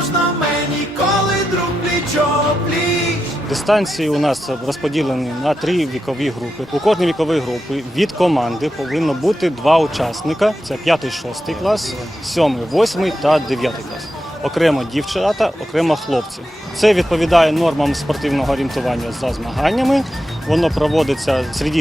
можна мені, коли друг пліч-о-пліч. Дистанції у нас розподілені на три вікові групи. У кожній віковій групі від команди повинно бути два учасника: це 5-6 клас, 7, 8 та дев'ятий клас. Окремо дівчата, окремо хлопці. Це відповідає нормам спортивного орієнтування за змаганнями. Воно проводиться серед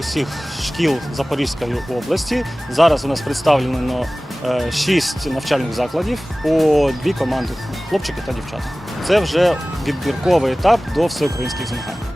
усіх шкіл Запорізької області. Зараз у нас представлено е, шість навчальних закладів по дві команди хлопчики та дівчата. Це вже відбірковий етап до всеукраїнських змагань.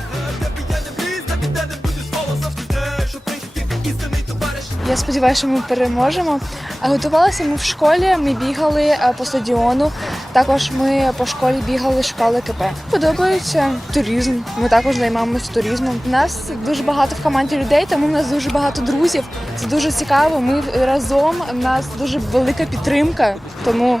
Я сподіваюся, що ми переможемо. Готувалися ми в школі. Ми бігали е, по стадіону. Також ми по школі бігали, шукали КП. Подобається туризм. Ми також займаємося туризмом. У нас дуже багато в команді людей, тому в нас дуже багато друзів. Це дуже цікаво. Ми разом. У нас дуже велика підтримка, тому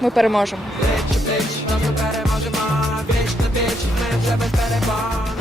ми переможемо.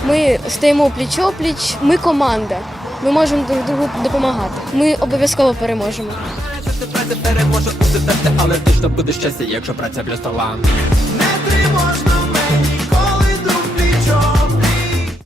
Ми стоїмо пліч-опліч, ми команда. Ми можемо друг другу допомагати. Ми обов'язково переможемо. Праця переможе те, але точно буде щастя, якщо праця плюс талант. Не тривожно